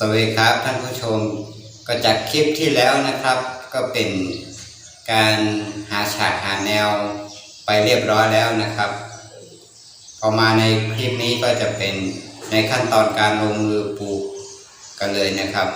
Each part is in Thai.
สวัสดีครับท่านผู้ชมก็จากคลิปที่แล้วนะครับ ก็เป็นการหาฉากหาแนวไปเรียบร้อยแล้วนะครับพอมาในคลิปนี้ก็จะเป็นในขั้นตอนการลงมือปลูกกันเลยนะครับ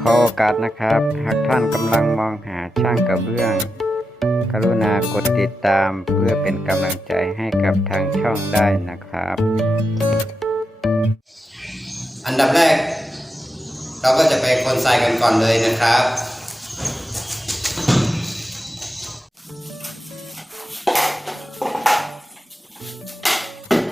ขอโอกาสนะครับ หากท่านกำลังมองหาช่างกระเบื้อง กรุณากดติดตามเพื่อเป็นกำลังใจให้กับทางช่องได้นะครับ อันดับแรก เราก็จะไปคนทรายกันก่อนเลยนะครับ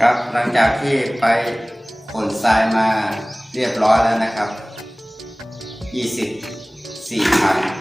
ครับหลังจากที่ไปขนทรายมาเรียบร้อยแล้วนะครับ 24ถัง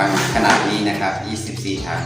ถังขนาดนี้นะครับ 24 ถัง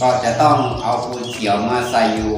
ก็จะต้องเอาปูนเขียวมาใส่อยู่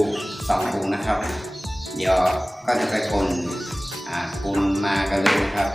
สองถุงนะครับ เดี๋ยวก็จะไปคนอ่าปูนมากันเลยนะครับ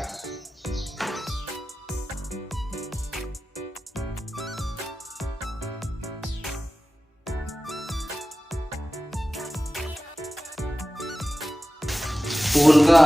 ปูนก็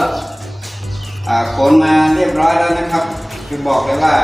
ขนมาเรียบร้อยแล้วนะครับ คือบอกเลยว่า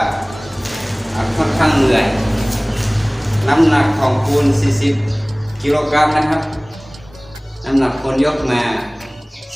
ค่อนข้างเหนื่อย น้ำหนักของปูน40 กิโลกรัมนะครับ น้ำหนักคนยกมา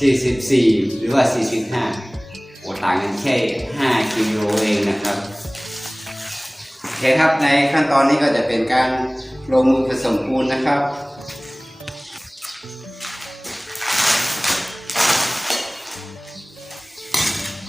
44 หรือว่า 45โอ้ต่างกันแค่ 5 กิโลเองนะครับโอเคครับในขั้นตอนนี้ก็จะเป็นการลงมือผสมปูนนะครับ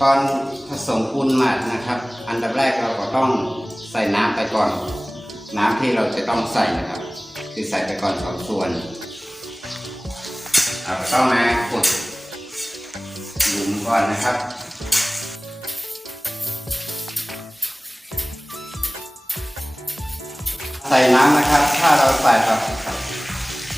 ก่อนผสมปูนหมักนะครับ อันดับแรกเราก็ต้องใส่น้ำไปก่อน น้ำที่เราจะต้องใส่นะครับ คือใส่ไปก่อนสองส่วนเราก็ต้องมาขุดหลุมก่อนนะครับใส่น้ำนะครับ ถ้าเราใส่แบบ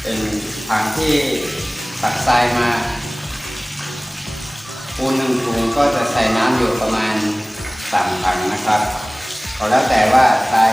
เป็นถังที่ตักทรายมา ปูนหนึ่งถุงก็จะใส่น้ำอยู่ประมาณสามถังนะครับก็แล้วแต่ว่าทราย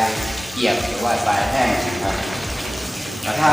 เกียบหรือว่าทรายแห้งนะครับแต่ถ้า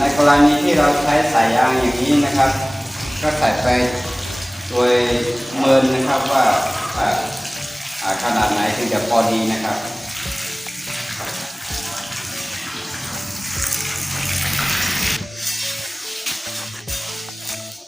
ในกรณีที่เราใช้สายยางอย่างนี้นะครับ ก็ใส่ไปโดยเมินนะครับว่าขนาดไหนถึงจะพอดีนะครับ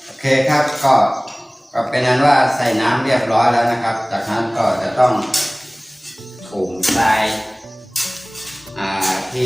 โอเคครับก็ ก็เป็นนั้นว่าใส่น้ำเรียบร้อยแล้วนะครับ จากนั้นก็จะต้องถุงทรายอ่าที่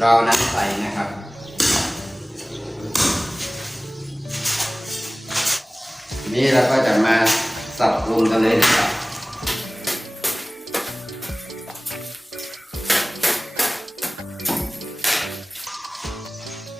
เรานัดใส่นะครับนี้เราก็จะมาสับรวมกันเลยนะครับ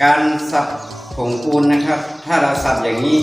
การสับผงปูนนะครับ ถ้าเราสับอย่างนี้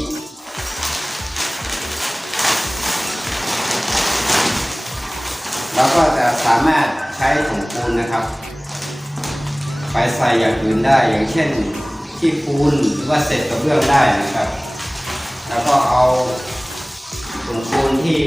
เราก็จะสามารถใช้ผงปูนนะครับ ไปใส่อย่างอื่นได้อย่างเช่นที่ปูนหรือว่าเศษกระเบื้องได้นะครับ แล้วก็เอาผงปูนที่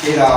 ที่เรา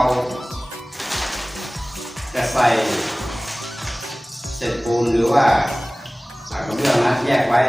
จะใส่เศษปูนหรือว่าอ่ากระเบื้องนะแยกไว้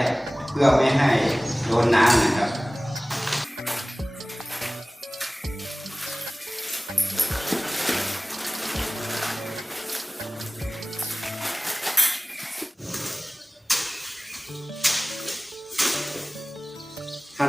เพื่อไม่ให้โดนน้ำนะครับ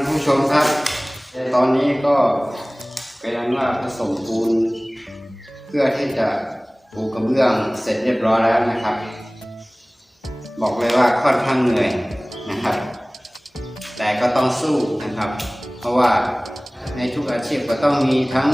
ท่านผู้ชมครับ ตอนนี้ก็เป็นอันว่าผสมปูน เพื่อที่จะปูกระเบื้องเสร็จเรียบร้อยแล้วนะครับ บอกเลยว่าค่อนข้างเหนื่อยนะครับ แต่ก็ต้องสู้นะครับ เพราะว่าในทุกอาชีพก็ต้องมีทั้ง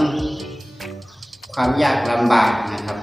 ความยากลำบากนะครับ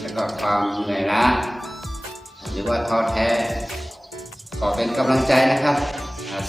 แล้วก็ความเหนื่อยล้าหรือว่าท้อแท้ขอเป็นกำลังใจนะครับ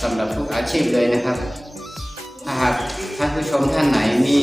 สำหรับทุกอาชีพเลยนะครับ ถ้าหากท่านผู้ชมท่านไหนมี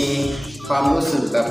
ความรู้สึกแบบ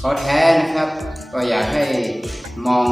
ท้อแท้นะครับ ก็อยากให้มอง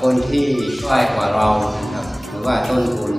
คนที่ด้อยกว่าเรานะครับ หรือว่าต้นทุน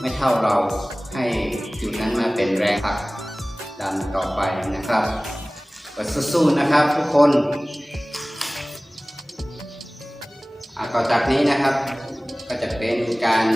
ไม่เท่าเราให้จุดนั้นมาเป็นแรงผลักดันต่อไปนะครับก็สู้ๆนะครับทุกคนต่อจากนี้นะครับก็จะเป็นการ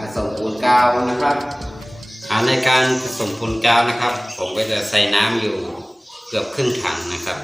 ผสมปูนกาวนะครับในการผสมปูนกาวนะครับ ผมก็จะใส่น้ำอยู่เกือบครึ่งถังนะครับ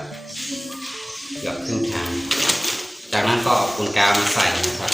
เกือบครึ่งถัง จากนั้นก็เอาปูนกาวมาใส่นะครับ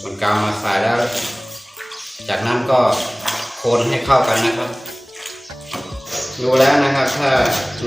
ปูนกาวมาใส่แล้ว จากนั้นก็คนให้เข้ากันนะครับดูแล้วนะครับ ถ้า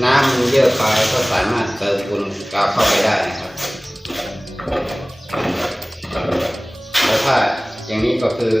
น้ำมันเยอะไปก็สามารถเติมปูนกาวเข้าไปได้นะครับ วถ้าอย่างนี้ก็คือ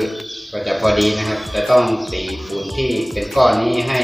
ก็จะพอดีนะครับ จะต้องตีปูนที่เป็นก้อนนี้ให้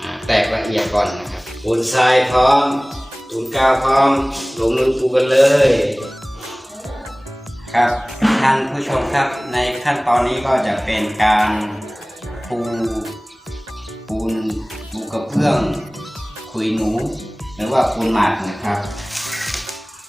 อ่าแตกละเอียดก่อนนะครับปูนทรายพร้อมปูนกาวพร้อมลงมือปูกันเลย ครับท่านผู้ชมครับในขั้นตอนนี้ก็จะเป็นการปูปูนปูกระเพื่องคุยหนู หรือว่าปูนหมักนะครับ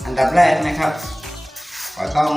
อันดับแรกนะครับ ก็ต้อง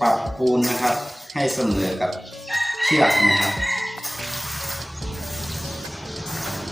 ปรับปูนนะครับ ให้เสมอกับเชือกนะครับ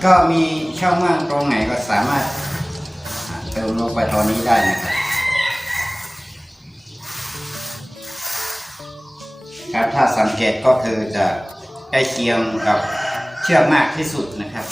ก็มีช่องว่างตรงไหนก็สามารถเติมลงไปตอนนี้ได้นะครับ ครับถ้าสังเกตก็คือจะใกล้เคียงกับเชือกมากที่สุดนะครับ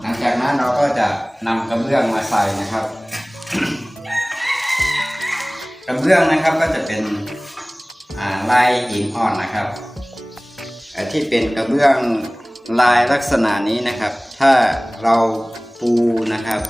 หลังจากนั้นเราก็จะนำกระเบื้องมาใส่นะครับ กระเบื้องนะครับก็จะเป็นลายหินอ่อนนะครับที่เป็นกระเบื้องลายลักษณะนี้นะครับ ถ้าเราปูนะครับ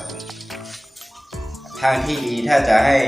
ทางที่ดีถ้าจะให้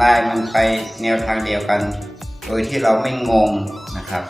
ลายมันไปแนวทางเดียวกัน โดยที่เราไม่งงนะครับ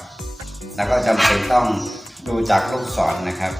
แล้วก็จำเป็นต้องดูจากลูกศรนะครับ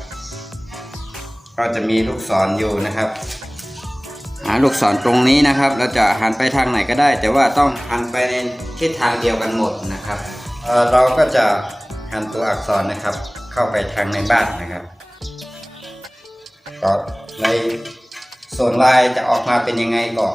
ก็จะมีลูกศรอยู่นะครับ ลูกศรตรงนี้นะครับ เราจะหันไปทางไหนก็ได้ แต่ว่าต้องหันไปในทิศทางเดียวกันหมดนะครับเเราก็จะหันตัวอักษรนะครับ เข้าไปทางในบ้านนะครับก็ในส่วนลายจะออกมาเป็นยังไงก่อน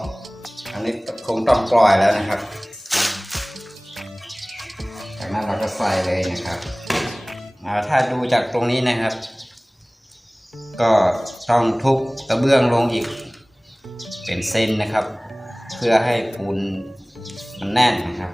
อันนี้คงต้องปล่อยแล้วนะครับ จากนั้นเราก็ใส่เลยนะครับถ้าดูจากตรงนี้นะครับ ก็ต้องทุบกระเบื้องลงอีก เป็นเส้นนะครับ เพื่อให้ปูนมันแน่นนะครับ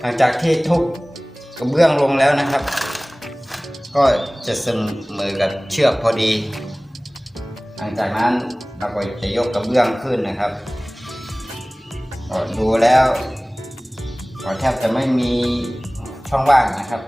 หลังจากที่ทุบกระเบื้องลงแล้วนะครับ ก็จะเสมอกับเชือกพอดี หลังจากนั้นเราก็จะยกกระเบื้องขึ้นนะครับดูแล้วก็แทบจะไม่มีช่องว่างนะครับ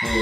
ที่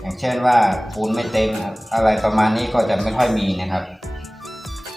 อย่างเช่นว่าปูนไม่เต็มนะครับ อะไรประมาณนี้ก็จะไม่ค่อยมีนะครับ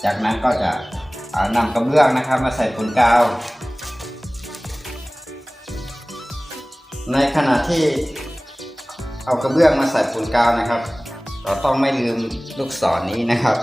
จากนั้นก็จะนำกระเบื้องนะครับ มาใส่ปูนกาว ในขณะที่เอากระเบื้องมาใส่ปูนกาวนะครับ เราต้องไม่ลืมลูกศรนนี้นะครับ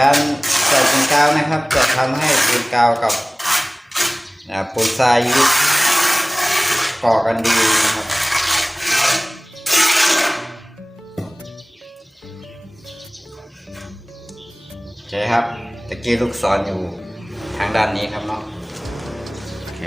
การใส่ปูนกาวนะครับ จะทำให้ปูนกาวกับปูนทรายยึดก่อกันดีนะครับโอเคครับตะกี้ลูกศรอยู่ทางด้านนี้ครับเนาะโอเค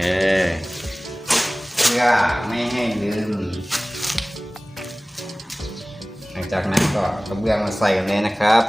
เพื่อไม่ให้ลืมหลังจากนั้นก็กระเบื้องมาใส่กันเลยนะครับ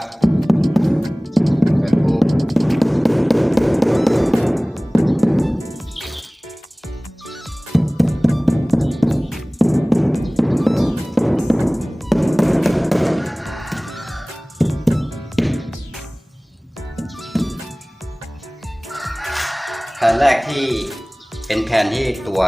แผนที่ตัว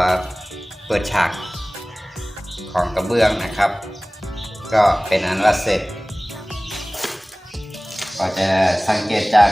เปิดฉากของกระเบื้องนะครับ ก็เป็นอันว่าเสร็จ ก็จะสังเกตจาก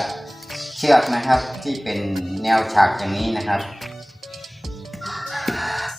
เชือกนะครับที่เป็นแนวฉากอย่างนี้นะครับ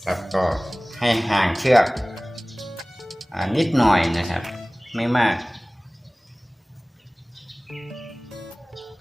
แล้วก็ให้ห่างเชือกอนิดหน่อยนะครับ ไม่มาก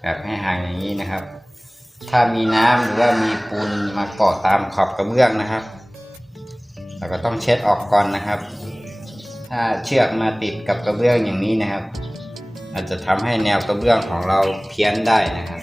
แบบให้ห่างอย่างนี้นะครับ ถ้ามีน้ำหรือว่ามีปูนมาเกาะตามขอบกระเบื้องนะครับ เราก็ต้องเช็ดออกก่อนนะครับ ถ้าเชือกมาติดกับกระเบื้องอย่างนี้นะครับ อาจจะทำให้แนวกระเบื้องของเราเพี้ยนได้นะครับ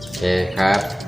โอเคครับ